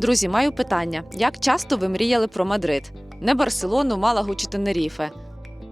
Друзі, маю питання: як часто ви мріяли про Мадрид? Не Барселону, Малагу чи Тенеріфе?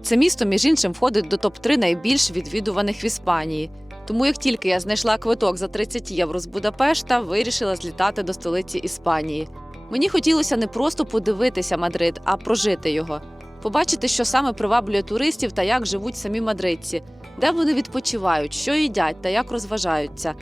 Це місто, між іншим, входить до топ-3 найбільш відвідуваних в Іспанії. Тому як тільки я знайшла квиток за 30 євро з Будапешта, вирішила злітати до столиці Іспанії. Мені хотілося не просто подивитися Мадрид, а прожити його, побачити, що саме приваблює туристів та як живуть самі мадридці, де вони відпочивають, що їдять та як розважаються.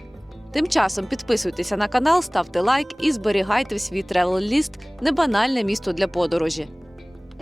Тим часом підписуйтеся на канал, ставте лайк і зберігайте в свій тревел-ліст небанальне місто для подорожі.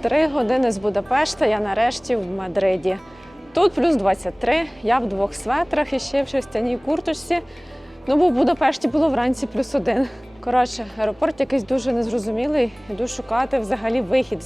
Три години з Будапешта я нарешті в Мадриді. Тут плюс 23, я в двох светрах і ще в шерстяній курточці. Ну, бо в Будапешті було вранці плюс один. Коротше, аеропорт якийсь дуже незрозумілий. Йду шукати взагалі вихід.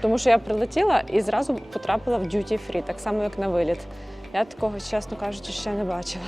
Тому що я прилетіла і зразу потрапила в duty free, так само як на виліт. Я такого, чесно кажучи, ще не бачила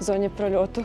в зоні прольоту.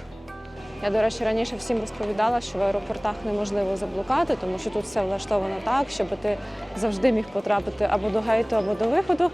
Я, до речі, раніше всім розповідала, що в аеропортах неможливо заблукати, тому що тут все влаштовано так, щоб ти завжди міг потрапити або до гейту, або до виходу.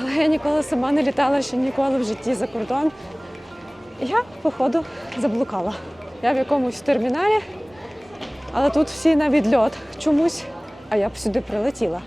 Але я ніколи сама не літала ще ніколи в житті за кордон. Я, походу, заблукала. Я в якомусь терміналі, але тут всі на відльот чомусь, а я б сюди прилетіла.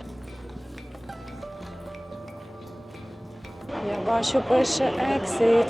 Я бачу, пише exit.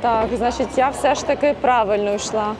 Так, значить, я все ж таки правильно йшла.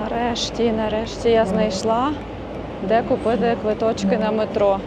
Нарешті, нарешті я знайшла, де купити квиточки на метро.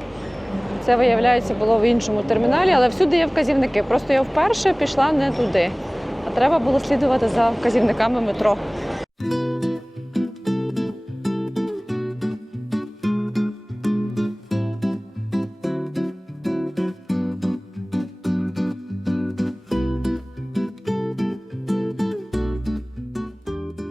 Це, виявляється, було в іншому терміналі, але всюди є вказівники. Просто я вперше пішла не туди. А треба було слідувати за вказівниками метро.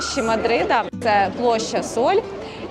Площі Мадрида. Це площа Соль.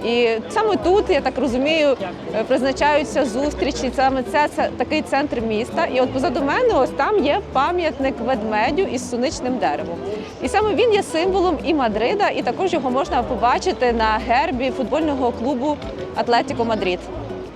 І саме тут, я так розумію, е, призначаються зустрічі. Саме це, це такий центр міста. І от позаду мене ось там є пам'ятник ведмедю із суничним деревом. І саме він є символом і Мадрида, і також його можна побачити на гербі футбольного клубу Атлетіко Мадрид.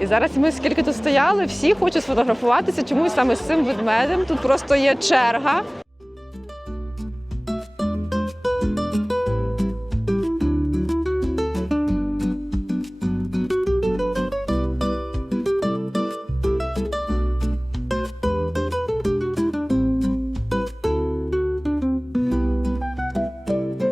І зараз ми скільки тут стояли, всі хочуть сфотографуватися чомусь саме з цим ведмедем. Тут просто є черга.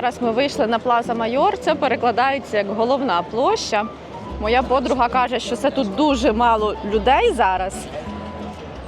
Зараз ми вийшли на Плаза Майор. Це перекладається як головна площа. Моя подруга каже, що це тут дуже мало людей зараз.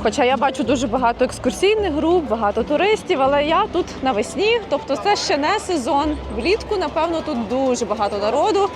Хоча я бачу дуже багато екскурсійних груп, багато туристів, але я тут навесні, тобто це ще не сезон. Влітку, напевно, тут дуже багато народу.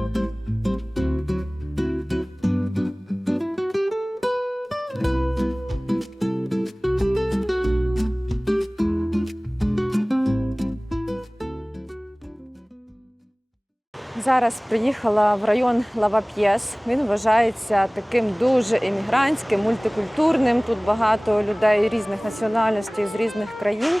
Зараз приїхала в район Лавап'єс. Він вважається таким дуже іммігрантським, мультикультурним. Тут багато людей різних національностей з різних країн.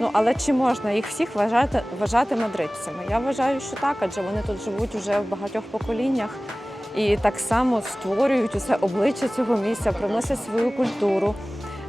Ну але чи можна їх всіх вважати, вважати мадридцями? Я вважаю, що так, адже вони тут живуть уже в багатьох поколіннях і так само створюють усе обличчя цього місця, приносять свою культуру,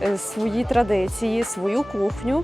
е, свої традиції, свою кухню.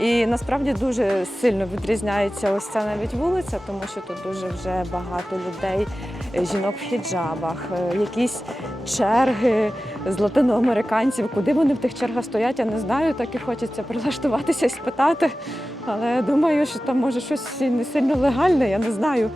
І насправді дуже сильно відрізняється ось ця навіть вулиця, тому що тут дуже вже багато людей, е, жінок в хіджабах, е, якісь черги з латиноамериканців. Куди вони в тих чергах стоять, я не знаю. Так і хочеться прилаштуватися і спитати. Але думаю, що там може щось не сильно легальне, я не знаю.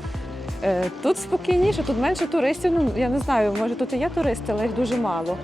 Е, Тут спокійніше, тут менше туристів. Ну я не знаю, може тут і є туристи, але їх дуже мало.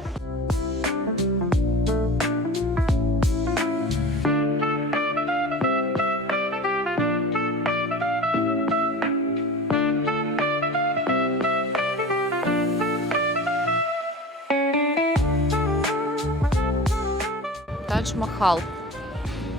Тадж Махал.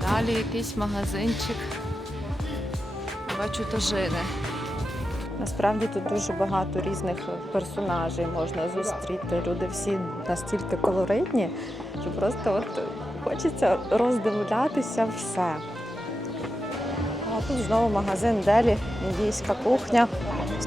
Далі якийсь магазинчик Бачу тожини. Насправді тут дуже багато різних персонажей можна зустріти. Люди всі настільки колоритні, що просто от хочеться роздивлятися все. А тут знову магазин Делі, індійська кухня.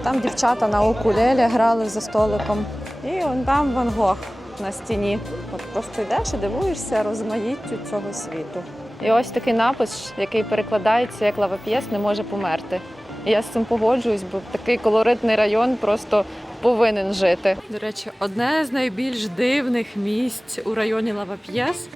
Там дівчата на укулелі грали за столиком. І он там Ван Гог на стіні. От просто йдеш і дивуєшся розмаїттю цього світу. І ось такий напис, який перекладається як лавап'єс не може померти. І я з цим погоджуюсь, бо такий колоритний район просто повинен жити. До речі, одне з найбільш дивних місць у районі Лавап'єс.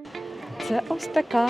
Це ось така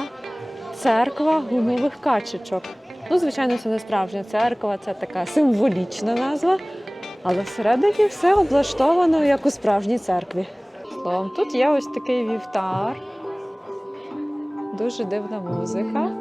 церква гумових качечок. Ну, звичайно, це не справжня церква, це така символічна назва. Але всередині все облаштовано як у справжній церкві. Словом, тут є ось такий вівтар, дуже дивна музика.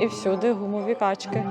І всюди гумові качки.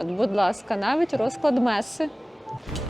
От, будь ласка, навіть розклад меси.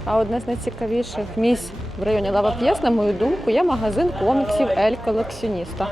А одне з найцікавіших місць в районі Лава П'єс, на мою думку, є магазин коміксів Ель Колекціоніста.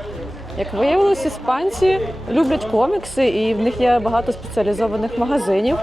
Як виявилось, іспанці люблять комікси, і в них є багато спеціалізованих магазинів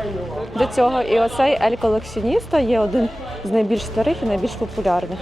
для цього. І оцей Ель Колекціоніста є один з найбільш старих і найбільш популярних.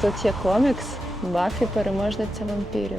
Тут є комікс Бафі переможниця вампірів.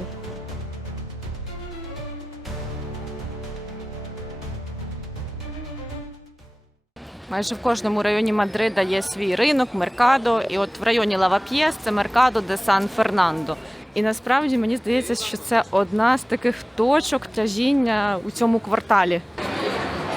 Майже в кожному районі Мадрида є свій ринок, меркадо. І от в районі Лавап'єс це меркадо де Сан Фернандо. І насправді мені здається, що це одна з таких точок тяжіння у цьому кварталі.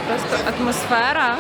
Просто атмосфера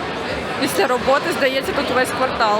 після роботи здається тут весь квартал.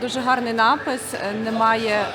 Дуже гарний напис. Немає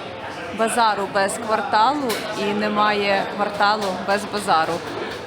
базару без кварталу і немає кварталу без базару.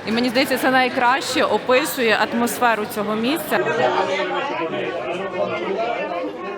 І мені здається, це найкраще описує атмосферу цього місця.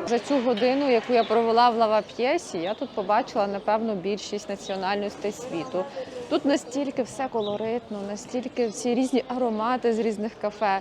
За цю годину, яку я провела в лавап'єсі, я тут побачила напевно більшість національностей світу. Тут настільки все колоритно, настільки всі різні аромати з різних кафе,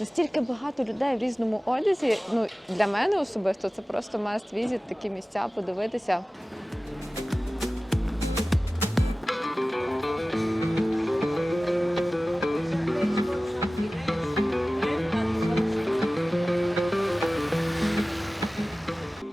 настільки багато людей в різному одязі. Ну для мене особисто це просто must visit, такі місця подивитися.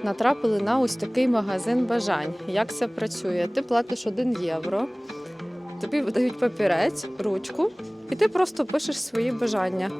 Натрапили на ось такий магазин бажань. Як це працює? Ти платиш 1 євро, тобі видають папірець, ручку, і ти просто пишеш свої бажання.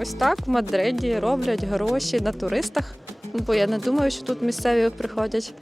Ось так в Мадриді роблять гроші на туристах. Ну, Бо я не думаю, що тут місцеві приходять.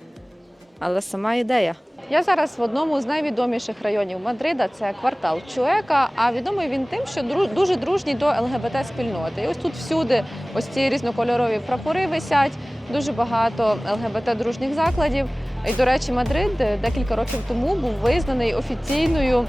Але сама ідея. Я зараз в одному з найвідоміших районів Мадрида, це квартал Чуека. А відомий він тим, що дуже дружній до ЛГБТ спільноти. І ось тут всюди ось ці різнокольорові прапори висять, дуже багато ЛГБТ дружніх закладів. І, до речі, Мадрид е, декілька років тому був визнаний офіційною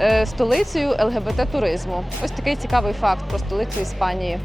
е, столицею ЛГБТ туризму. Ось такий цікавий факт про столицю Іспанії.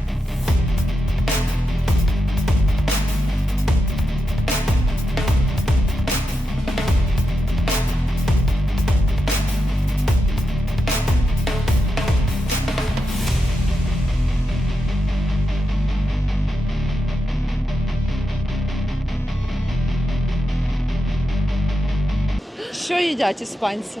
Що їдять іспанці?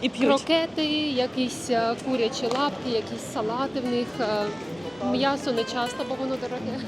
І Крокети, якісь е, курячі лапки, якісь салати в них. е, М'ясо не часто, бо воно дороге.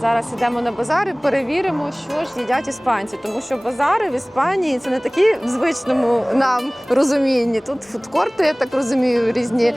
Зараз йдемо на базар і перевіримо, що ж їдять іспанці, тому що базари в Іспанії це не такі в звичному нам розумінні. Тут фудкорти, я так розумію, різні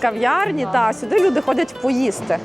кав'ярні. Та сюди люди ходять поїсти.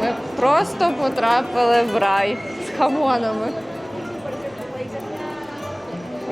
Ми просто потрапили в рай з хамонами.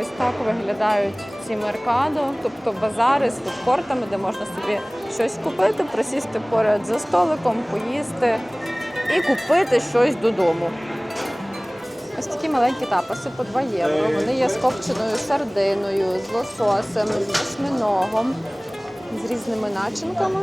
Ось так виглядають ці меркадо, тобто базари з фудкортами, де можна собі щось купити, присісти поряд за столиком, поїсти і купити щось додому. Ось такі маленькі тапаси по 2 євро. Вони є з копченою сардиною, з лососем, з осьминогом, з різними начинками.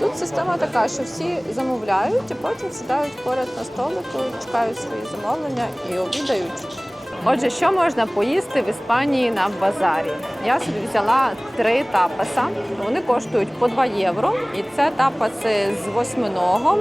Тут система така, що всі замовляють, і потім сідають поряд на столику, чекають свої замовлення і обідають. Отже, що можна поїсти в Іспанії на базарі? Я собі взяла три тапаса. Вони коштують по 2 євро. І це тапаси з восьминогом,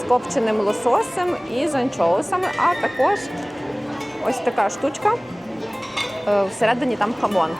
з копченим лососем і з анчоусами, а також ось така штучка. Е, Всередині там хамон.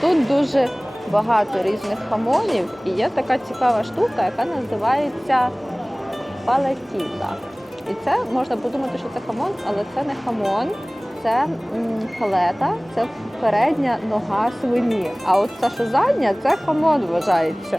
Тут дуже багато різних хамонів, і є така цікава штука, яка називається палетіта. І це можна подумати, що це хамон, але це не хамон, це м, палета, це передня нога свині. А от це, що задня, це хамон вважається.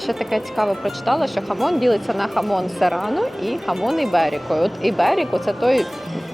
Ще таке цікаве прочитала, що хамон ділиться на хамон серано і хамон іберіко. От іберіко це той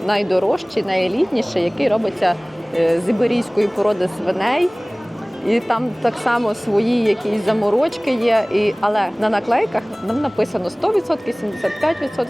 найдорожчий, найелітніший, який робиться е, з іберійської породи свиней. І там так само свої якісь заморочки є. І, але на наклейках нам написано 100%,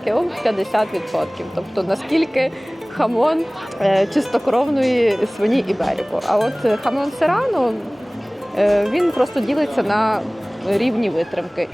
75% або 50%. Тобто наскільки хамон е, чистокровної свині Іберіко. А от хамон серано е, він просто ділиться на рівні витримки.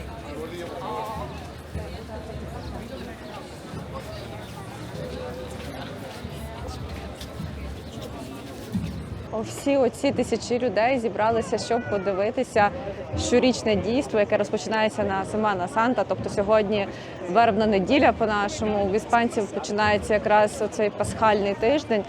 Всі оці тисячі людей зібралися, щоб подивитися щорічне дійство, яке розпочинається на Семана Санта. Тобто сьогодні вербна неділя по-нашому. В іспанців починається якраз оцей пасхальний тиждень,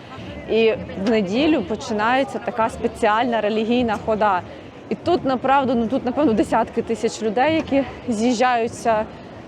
і в неділю починається така спеціальна релігійна хода. І тут направду, ну тут напевно десятки тисяч людей, які з'їжджаються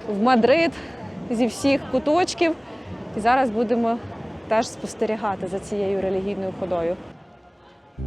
в Мадрид зі всіх куточків. І зараз будемо теж спостерігати за цією релігійною ходою. До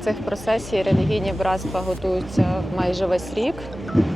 цих процесій релігійні братства готуються майже весь рік,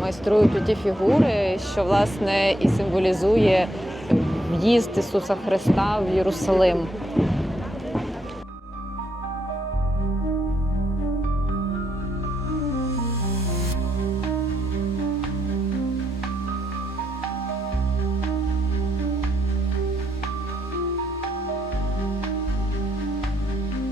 майструють ті фігури, що власне і символізує в'їзд Ісуса Христа в Єрусалим.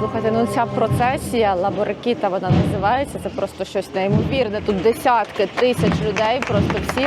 Слухайте, ну ця процесія Лаборикіта вона називається. Це просто щось неймовірне. Тут десятки тисяч людей, просто всі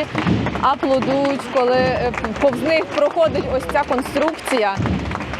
аплодують, коли е, повз них проходить ось ця конструкція.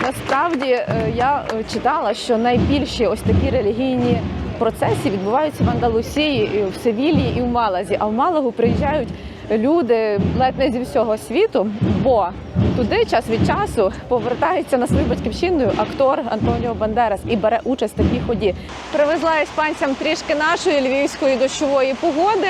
Насправді е, я е, читала, що найбільші ось такі релігійні процесії відбуваються в Андалусії, в Севілії і в Малазі. А в Малагу приїжджають люди ледь не зі всього світу, бо туди час від часу повертається на свою батьківщину актор Антоніо Бандерас і бере участь в такій ході. Привезла іспанцям трішки нашої львівської дощової погоди.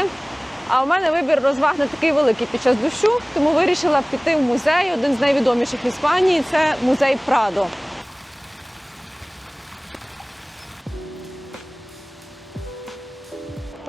А у мене вибір розваг не такий великий під час дощу, тому вирішила піти в музей, один з найвідоміших в Іспанії це музей Прадо.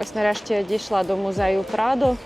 Ось нарешті я дійшла до музею Прадо.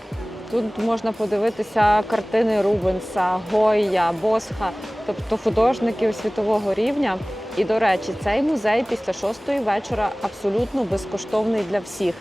Тут можна подивитися картини Рубенса, Гойя, Босха, тобто художників світового рівня. І, до речі, цей музей після шостої вечора абсолютно безкоштовний для всіх.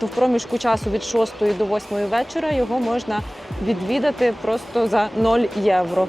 Тобто в проміжку часу від 6 до 8 вечора його можна відвідати просто за 0 євро.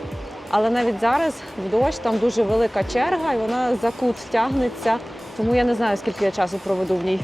Але навіть зараз в дощ там дуже велика черга, і вона за кут тягнеться, тому я не знаю, скільки я часу проведу в ній.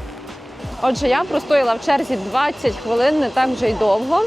Отже, я простояла в черзі 20 хвилин, не так вже й довго.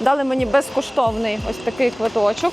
Дали мені безкоштовний ось такий квиточок.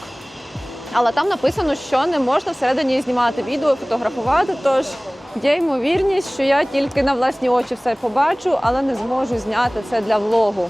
Але там написано, що не можна всередині знімати відео, фотографувати. Тож є ймовірність, що я тільки на власні очі все побачу, але не зможу зняти це для влогу.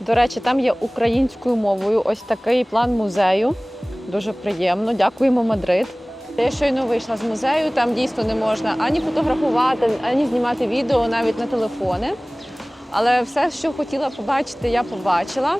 До речі, там є українською мовою ось такий план музею. Дуже приємно. Дякуємо, Мадрид. Я щойно вийшла з музею, там дійсно не можна ані фотографувати, ані знімати відео навіть на телефони. Але все, що хотіла побачити, я побачила.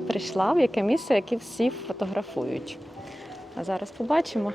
Прийшла, в яке місце, яке всі фотографують. А зараз побачимо.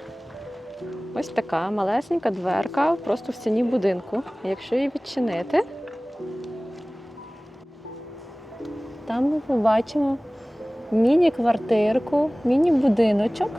Ось така малесенька дверка просто в стіні будинку. Якщо її відчинити, там ми побачимо міні-квартирку, міні-будиночок.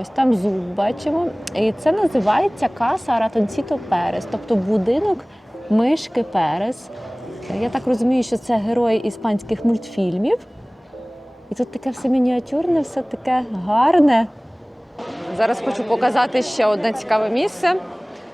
Ось там зуб бачимо. І це називається Каса Ратонсіто Перес, тобто будинок мишки Перес. Я так розумію, що це герої іспанських мультфільмів. І тут таке все мініатюрне, все таке гарне. Зараз хочу показати ще одне цікаве місце.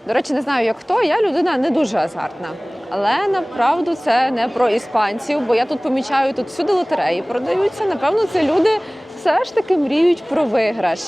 До речі, не знаю, як хто. Я людина не дуже азартна. Але направду це не про іспанців, бо я тут помічаю, тут всюди лотереї продаються. Напевно, це люди все ж таки мріють про виграш.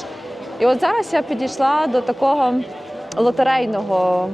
І от зараз я підійшла до такого лотерейного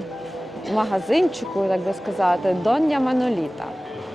магазинчику, так би сказати, Доння Маноліта.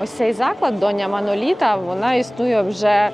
Ось цей заклад Доння Маноліта, вона існує вже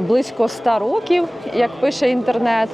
близько 100 років, як пише інтернет.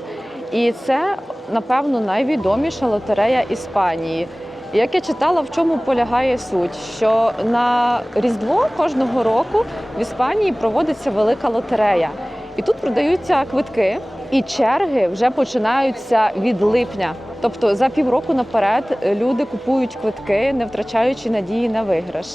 І це, напевно, найвідоміша лотерея Іспанії. Як я читала, в чому полягає суть, що на Різдво кожного року в Іспанії проводиться велика лотерея. І тут продаються квитки, і черги вже починаються від липня. Тобто за півроку наперед люди купують квитки, не втрачаючи надії на виграш.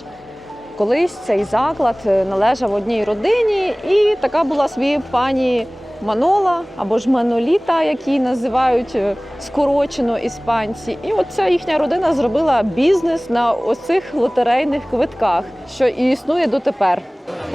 Колись цей заклад належав одній родині, і така була собі пані Манола або ж Маноліта, як її називають е, скорочено іспанці. І оця їхня родина зробила бізнес на оцих лотерейних квитках, що і існує дотепер.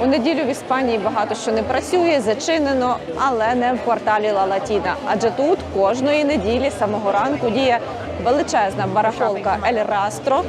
У неділю в Іспанії багато що не працює, зачинено, але не в кварталі Ла Латіна. Адже тут кожної неділі з самого ранку діє величезна барахолка Ель Растро.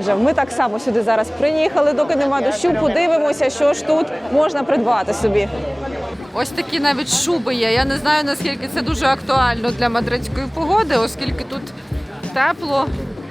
Вже ми так само сюди зараз приїхали, доки нема дощу. Подивимося, що ж тут можна придбати собі. Ось такі навіть шуби є. Я не знаю наскільки це дуже актуально для мадридської погоди, оскільки тут тепло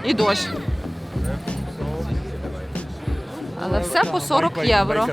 і дощ. Але все по 40 євро.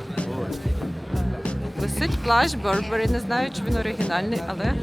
Висить плащ Бурбері. Не знаю, чи він оригінальний, але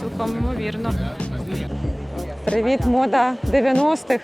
цілком ймовірно. Привіт, мода 90-х.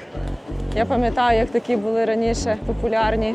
Я пам'ятаю, як такі були раніше популярні.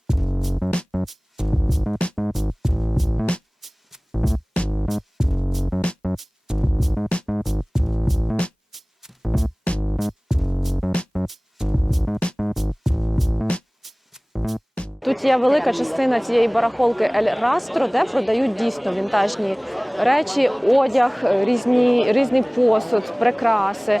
Тут є велика частина цієї барахолки Ель Растро, де продають дійсно вінтажні речі, одяг, різні, різний посуд, прикраси.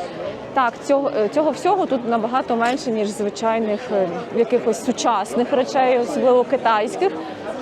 Так, цього, цього всього тут набагато менше, ніж звичайних е, якихось сучасних речей, особливо китайських.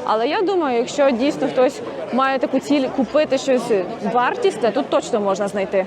Але я думаю, якщо дійсно хтось має таку ціль купити щось вартісне, тут точно можна знайти.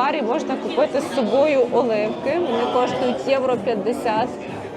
Барі можна купити з собою оливки. Вони коштують євро 50.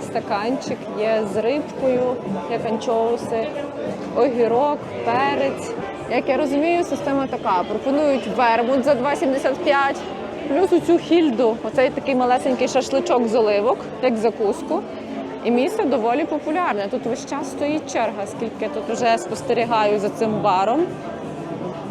Стаканчик є з рибкою, як анчоуси, огірок, перець. Як я розумію, система така. Пропонують вермут за 2,75, плюс оцю хільду, оцей такий малесенький шашличок з оливок, як закуску. І місце доволі популярне. Тут весь час стоїть черга, скільки я тут вже спостерігаю за цим баром.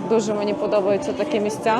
Дуже мені подобаються такі місця.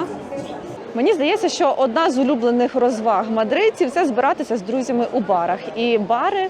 Мені здається, що одна з улюблених розваг мадридців це збиратися з друзями у барах. І бари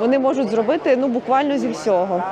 вони можуть зробити ну буквально зі всього.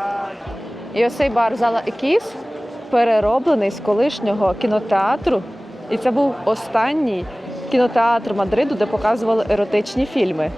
І ось цей бар зала Екіс перероблений з колишнього кінотеатру. І це був останній кінотеатр Мадриду, де показували еротичні фільми.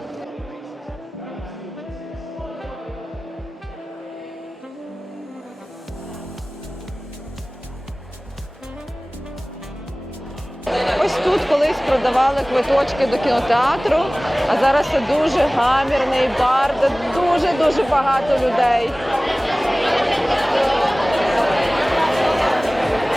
Продавали квиточки до кінотеатру, а зараз це дуже гамірний бар, де дуже-дуже багато людей.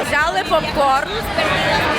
Взяли попкорн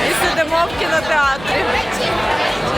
і сидимо в кінотеатрі.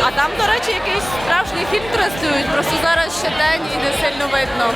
А там, до речі, якийсь справжній фільм транслюють, просто зараз ще день і не сильно видно.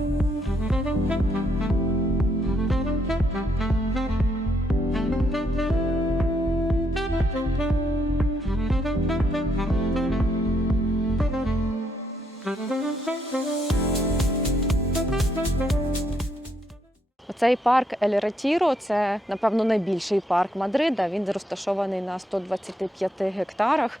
Оцей парк Ель Ретіро це, напевно, найбільший парк Мадрида. Він розташований на 125 гектарах.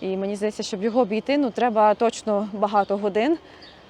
І мені здається, щоб його обійти, ну треба точно багато годин.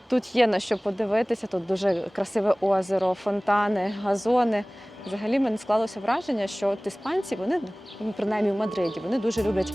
Тут є на що подивитися, тут дуже красиве озеро, фонтани, газони. Взагалі мене склалося враження, що от іспанці, вони ну, принаймні в Мадриді, вони дуже люблять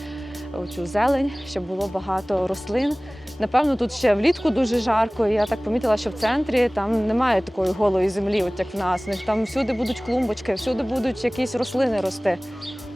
цю зелень, щоб було багато рослин. Напевно, тут ще влітку дуже жарко. І я так помітила, що в центрі там немає такої голої землі, от як в нас. Там всюди будуть клумбочки, всюди будуть якісь рослини рости.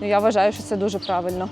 Ну, я вважаю, що це дуже правильно.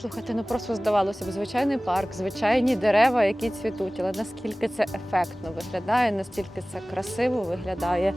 Слухайте, ну просто здавалося б, звичайний парк, звичайні дерева, які цвітуть, але наскільки це ефектно виглядає, настільки це красиво виглядає.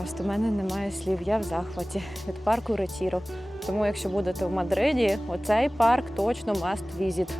Просто в мене немає слів, я в захваті від парку Ретіро. Тому, якщо будете в Мадриді, оцей парк точно must visit.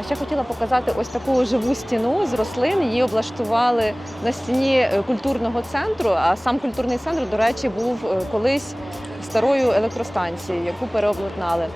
А ще хотіла показати ось таку живу стіну з рослин. Її облаштували на стіні е, культурного центру. А сам культурний центр, до речі, був е, колись старою електростанцією, яку переобладнали.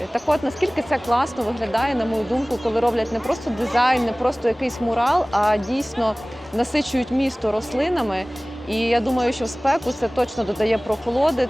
Е, Так от наскільки це класно виглядає, на мою думку, коли роблять не просто дизайн, не просто якийсь мурал, а дійсно насичують місто рослинами. І я думаю, що в спеку це точно додає прохолоди.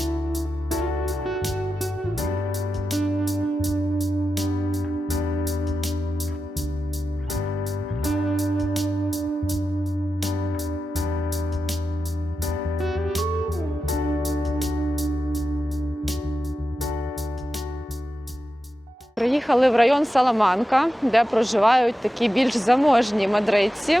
Приїхали в район Саламанка, де проживають такі більш заможні мадридці.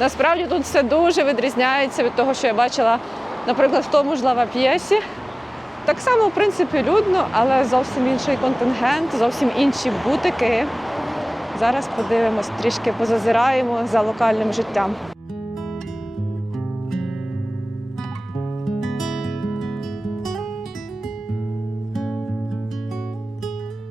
Насправді тут все дуже відрізняється від того, що я бачила, наприклад, в тому ж лавап'єсі. Так само, в принципі, людно, але зовсім інший контингент, зовсім інші бутики. Зараз подивимось, трішки позазираємо за локальним життям.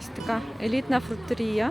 Ось така елітна фрукторія.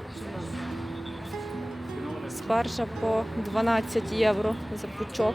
Спаржа по 12 євро за пучок.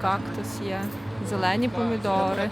Кактус є, зелені помідори.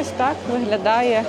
Ось так виглядає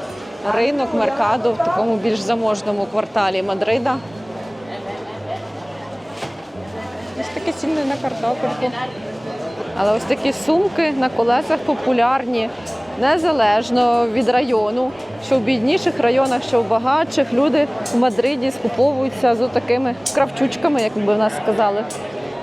ринок Меркадо в такому більш заможному кварталі Мадрида. Ось такі ціни на картопельку. Але ось такі сумки на колесах популярні незалежно від району. Що в бідніших районах, що в багатших люди в Мадриді скуповуються з такими кравчучками, як би в нас сказали.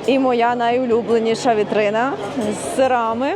І моя найулюбленіша вітрина з сирами.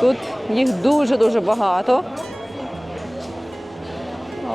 Тут їх дуже-дуже багато.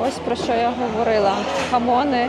Ось про що я говорила. Хамони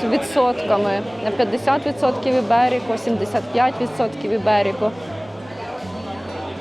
з відсотками. На 50% іберіко, 75% іберіко.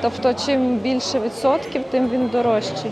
Тобто, чим більше відсотків, тим він дорожчий.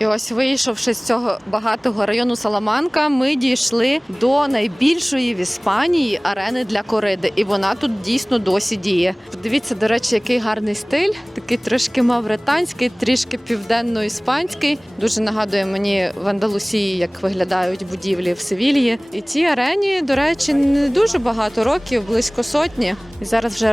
І ось вийшовши з цього багатого району Саламанка, ми дійшли до найбільшої в Іспанії арени для кориди, і вона тут дійсно досі діє. Подивіться, до речі, який гарний стиль, такий трішки мавританський, трішки південно-іспанський. Дуже нагадує мені в Андалусії, як виглядають будівлі в Севільї. І цій арені, до речі, не дуже багато років, близько сотні. І зараз вже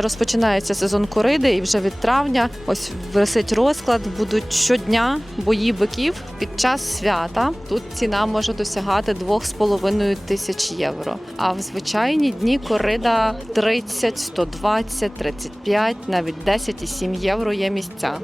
розпочинається сезон кориди, і вже від травня ось висить розклад. Будуть щодня бої биків під час свята. Тут ціна може досягати 2,5 тисяч євро. А в звичайні дні корида 30, 120, 35, навіть 10,7 євро є місця.